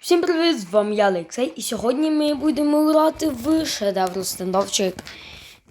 Всім привіт! З вами я Олексій, і сьогодні ми будемо грати в шедевр стендовчик.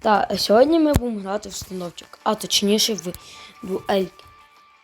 Та сьогодні ми будемо грати в стендовчик, а точніше в дуель.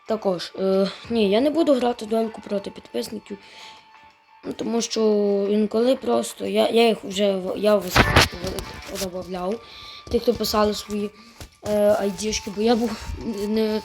Також, е, ні, я не буду грати дуельку проти підписників, ну, тому що інколи просто я, я їх вже я вас додавав, тих, хто писали свої е, айдішки, бо я був не.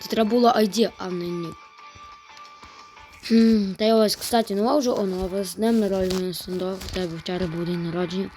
Це треба було ID, а не нік. Та я ось, кстати, нова вже онова. З днем народження стендов. У тебе вчора був народження.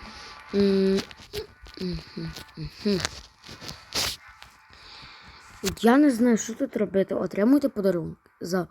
Я не знаю, що тут робити. Отримуйте подарунок за,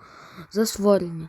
за створення.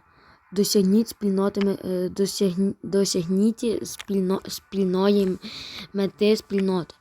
Досягніть спільнотами, е, досягні, досягніть спільно, спільної мети спільноти.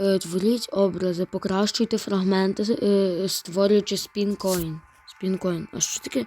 Е, Творіть образи, покращуйте фрагменти, е, створюючи спінкоін. Спінкоін. А що таке?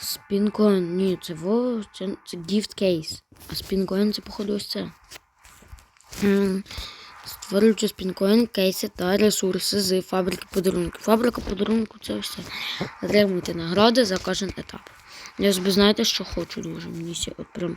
Спінкоін, ні, це во, це, це gift кейс. А спінкоін це, походу, ось це. Створюючи спінкоін, кейси та ресурси з фабрики подарунків. Фабрика подарунку це все. Отримуйте нагороди за кожен етап. Я собі знаєте, що хочу дуже. Мені ще от прям.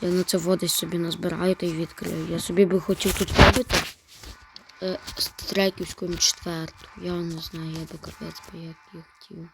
Я на це водись собі назбираю та й відкрию. Я собі би хотів тут вибити е, стреківську четверту. Я не знаю, я би капець би як її хотів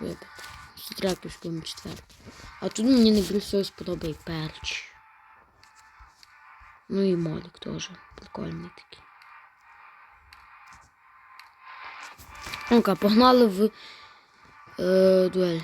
вибити. Стреківську четверту. А тут мені не більше сподобає перч. Ну і молік теж. Прикольний такий. Ну-ка, погнали в е, дуель.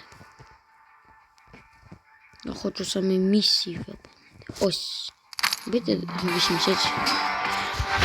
Я хочу саме місії виповнити. Ось. Бити 80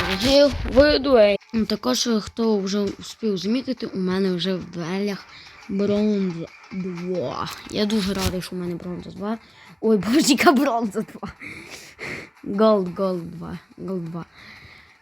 регів в дуель. Ну, Також, е, хто вже успів замітити, у мене вже в дуелях бронза 2. Я дуже радий, що у мене бронза 2. Ой, божіка бронза 2. Голд, голд 2. Голд 2.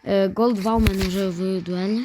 Е, Голд 2 у мене вже в дуелі.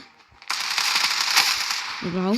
Брав.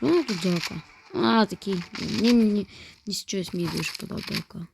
Ну, тут дяка. А, такий. Ні, ні, ні. Ні з чогось мені дуже подобається.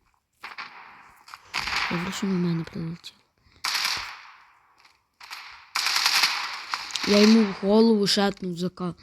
Добре, що на мене прилетіло. Я йому в голову шатнув зака.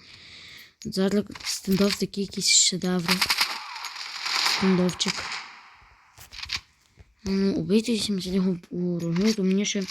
Зараз стендов такий якийсь шедевр. Стендовчик. Ну, убити 80 урону, то мені ще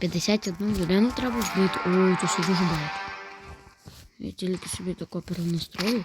51 людину треба вбити. Ой, це ще дуже багато. Я тільки собі тако перенастрою.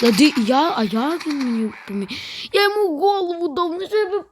Та ди, я, а як він мені помі... Я йому голову дав, на себе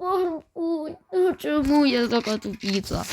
ну чому я така тупіця?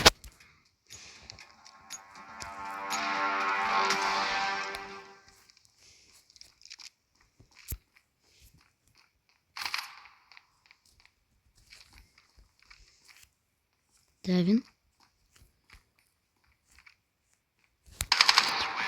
Де він?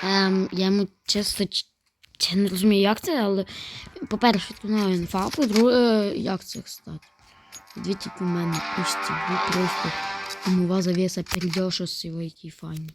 Ем, я йому чесно я не розумію, як це, але по-перше, тут немає інфа, по-друге, як це кстати. Типу в мене пусті, ви просто умова завеса перейдеш з його який файний.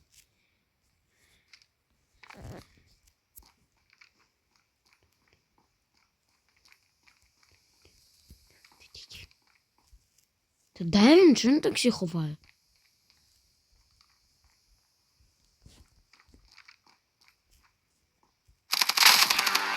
Та де він? Чого він так всі ховає?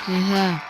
Еге.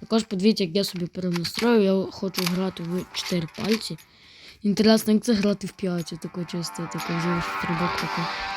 Також подивіться, як я собі перенастрою, я хочу грати в 4 пальці. Інтересно, як це грати в 5, таке чисто, таке вже стрибок такий.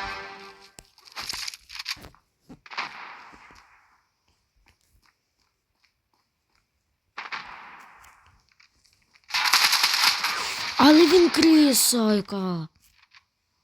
Але він крисайка.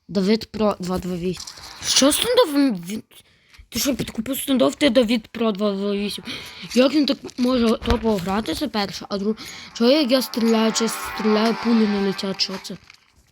Давид Про 228. Що? Він... Ти що, підкупив стендов, ти Давід Про 228. Як він так може топово грати, це перше, а друге, що як я стріляю, чи стріляю, пулі не летять, що це?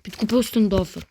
Підкупив стендофер.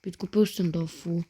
Підкупив стендов, фу.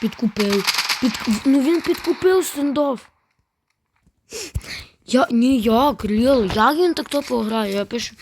Підкупив. Під... Ну він підкупив стендов. Я ніяк, Ріл, як він так топово грає? Я пишу.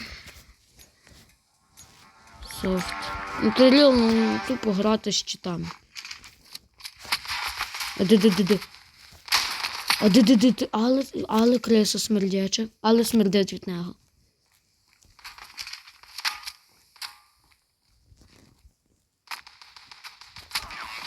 Софт. Ну ти Ріл, ну тупо грати з читами. А де де де де? А де де де? Але, але криса смердяча, але смердить від нього.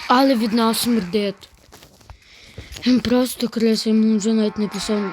Але від нас смердить. Він просто криса, йому вже навіть не писав,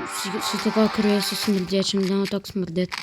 що така криса смердяча, вона так смердить.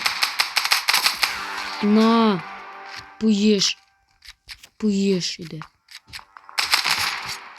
На, поїж. Поїж іде.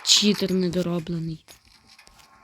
Читер недороблений.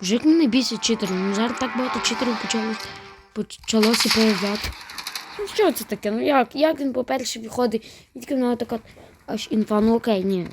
Вже як мене бісить читер, ну зараз так багато читерів почалось, почалося появляти. Ну що це таке? Ну як? Як він, по-перше, виходить, і тільки в така аж інфа, ну окей, ні.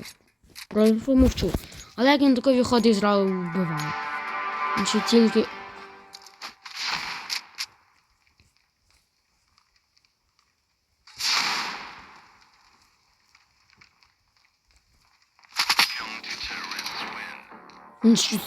Про інфу мовчу. Але як він такий виходить і зразу вбиває. Він ще тільки.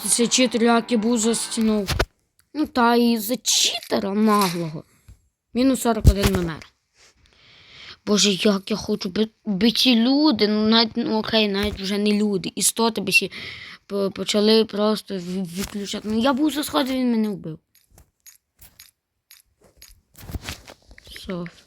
Це читер, як і був за стіною. Ну та і за читера наглого. Мінус 41 мемер. Боже, як я хочу би, би ці люди, ну навіть ну, окей, навіть вже не люди. Істоти би почали просто виключати. Ну я був за сходи, він мене вбив. Софт.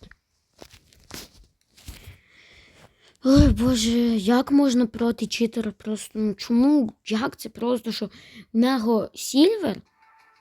Ой, Боже, як можна проти читера просто. Ну чому? Як це просто, що в нього сільвер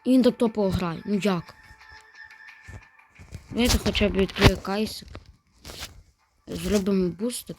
і він так топово грає? Ну як? Давайте хоча б відкрию кайсик. Зробимо бустик.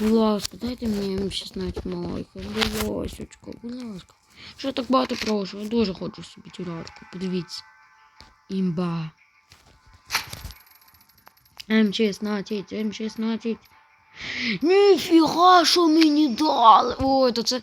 Будь ласка, дайте мені М16 майка. Будь будь ласка. Що я так багато прошу? Я дуже хочу собі тюрарку. Подивіться. Імба. М16, М16. Ніфіга, що мені дали. Ой, то це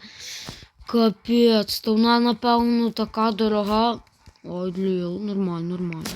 капець. То вона, напевно, така дорога. Ой, ліл, нормально, нормально.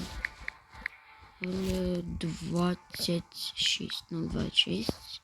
Е, 26, ну 26.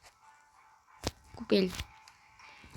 Купили.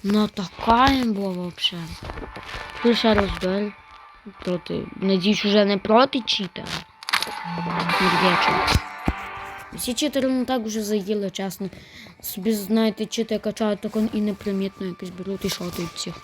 Ну така імба вообще. Лише розбель. Проти. Надіюсь, уже не проти читера. Смердячого. Всі читери не так вже заїли, чесно. Собі, знаєте, чити качають так і непримітно якось беруть і шотують всіх.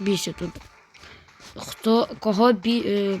Більше тут. Хто, кого бі... Е,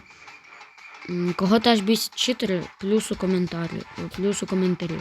кого теж бісять читери, плюс у коментарі. Плюс у коментарі.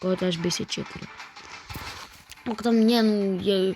Кого теж бісять читери. Ну, там ні, ну, я...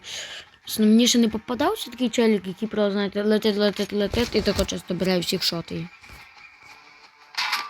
ну, Мені ще не попадався такий челік, який просто, знаєте, летить, летить, летить і тако часто бере всіх шотає.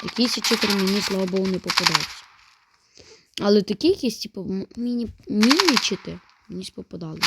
Такий читер мені, слава Богу, не попадався. Але такі якісь, типу, міні, міні-чити мені попадали.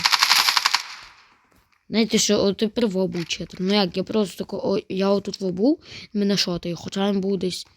Знаєте, що от тепер в був читер. Ну як, я просто тако, о, я отут в був, мене шотає, хоча він був десь.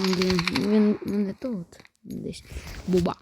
Блін, він не тут. Десь. Буба.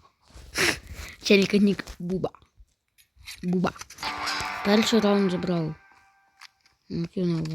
Челіка нік Буба. Буба. Перший раунд забрав. Ну, кинув.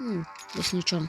Ну, десь нічого.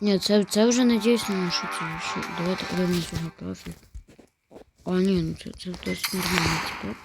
Ні, це, це вже не дійсно, що це. Що... Давайте подивимось його профіль. А, ні, ну це, це досить нормальний типок.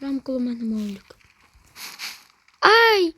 Прям коло мене молік. Ай!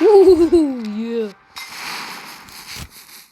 Ууу, є.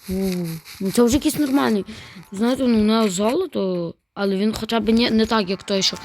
Ууу, Ну це вже якийсь нормальний. Знаєте, ну не золото, але він хоча б не, не так, як той, що,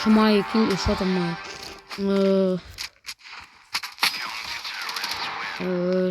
що має що там має. Е,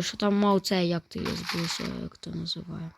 що там мав це, як то є збився, як то називає.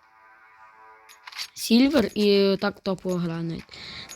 Сільвер і так топово навіть.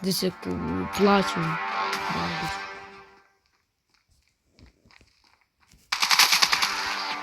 Десь як у платю.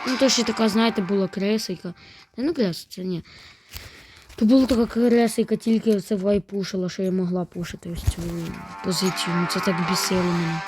Ну, то ще така, знаєте, була кресика. Та не це ні. То була така креса, яка тільки це вай пушила, що я могла пушити ось цю позицію. Ну це так бісило мене.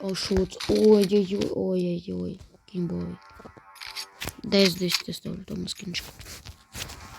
О, шут. Ой-ой-ой, ой-ой-ой. Кімбой. Десь десь ти ставлю тому скінчику.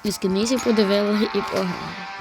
І скінисі подивила і пограла.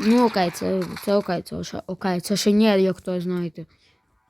Ну окей, це, це окей, це ще окей, це ще не, як то знаєте.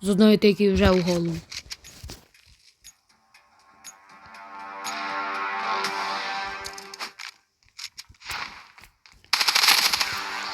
З одної тики вже в голову.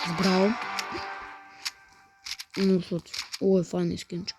Збрав. Ну тут. Ой, файний скінчик.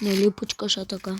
Наліпочка ще така.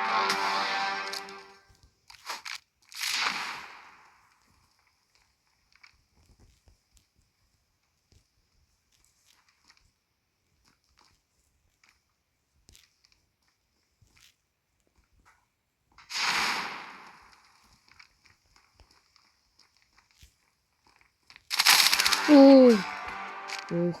Ух.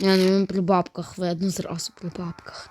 Я не він при бабках видно зразу при бабках.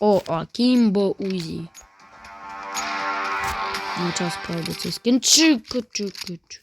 О, а Кімбо Узі. На час, правда, це скін. Чика, чика.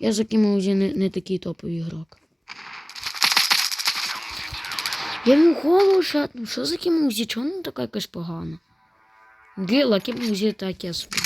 Я за Кімбо Узі не, не такий топовий ігрок. Я йому голову шатну. Що за Кімбо Узі? Чого вона така якась погана? Діла, Кімбо Узі таке собі.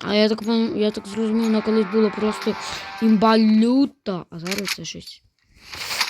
А я так пон- я так зрозумів, вона колись було просто імба люта, а зараз це щось.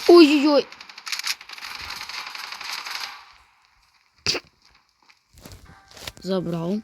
Ой-ой-ой! Забрав.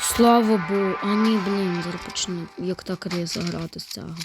Слава Богу, а ні, блін, зараз почну як так риса грати з цього.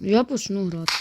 Я почну грати.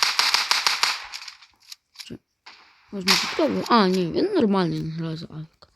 Можна попробувати. А, ні, він нормальний він грає за Авік.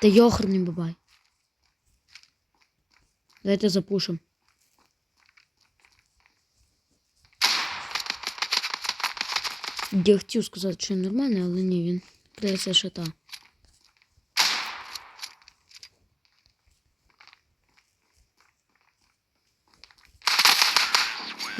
Та бабай. Давайте запушим. Я хотів сказати, що він але ні, він прийде шита.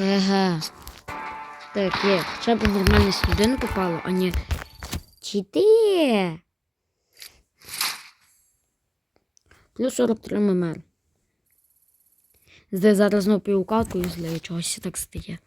Еге. Так, є. Хоча б нормально людину попало, а не. Чи ти? Плюс 43 мм. Де зараз знову півкатку і злею чогось так стає.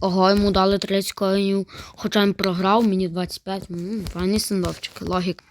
Ого, йому дали 30 коїнів, хоча він програв, мені 25. М, Файний стендовчик, логік.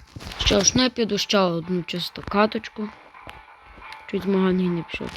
Що ж, ну я піду ще одну чисто каточку. Чуть змагання не пішов.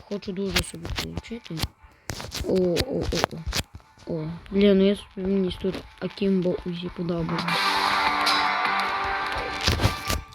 Хочу дуже собі отримати. О, о, о, о. О, блін, ну я мені тут Акімбо Узі подобається.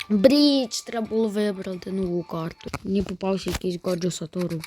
Бріч, треба було вибрати нову карту. Мені попався якийсь Годжо Сатору.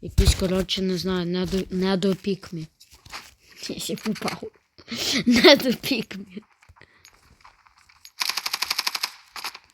Якийсь, коротше, не знаю, не до, не до пікмі. Я ще попав. Не до пікмі.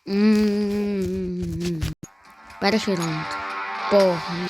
М. Перший раунд. Погано.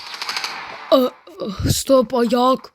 А, а, стоп, а як?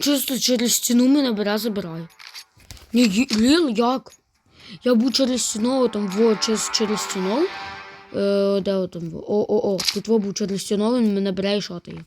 Чисто через стіну мене бере забирає. Ні, Ліл, як? Я був через стіну, там во через, через стіну. Е, де там? О, о, о, тут во був через стіну, він мене бере і шотає.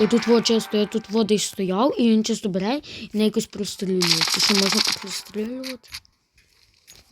І тут во чисто, я тут во десь стояв, і він чисто бере і на якось прострілює. Це що можна прострілювати?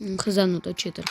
М, ну то читер.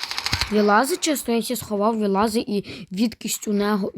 Вилазить чисто, я ще сховав, вилазить і відкись у нього,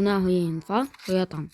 нього є інфа, що я там.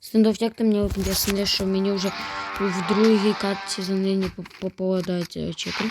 Стендов, як ти мені об'ясниш, що мені вже в другій катці за нині попадається читер?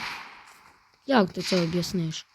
Як ти це об'ясниш?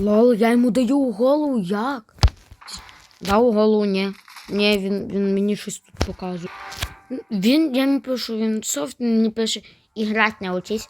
Лол, я йому даю голову, як? Дав голову, ні. Ні, він, він мені щось тут показує. Він, я йому пишу, він софт, мені пише, іграть научись.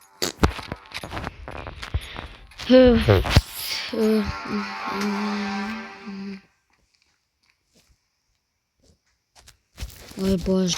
Ой боже.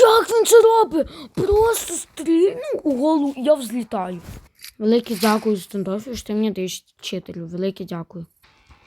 Як він це робить? Просто стрільнув у голову і я взлітаю. Велике дякую стендофі, що ти мені даєш читарю. Велике дякую.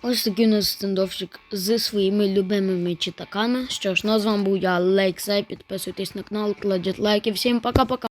Ось такий у нас стендовщик зі своїми любимими читаками. Що ж, ну з вами був я, Лейксай. Підписуйтесь на канал, кладіть лайки. Всім пока-пока.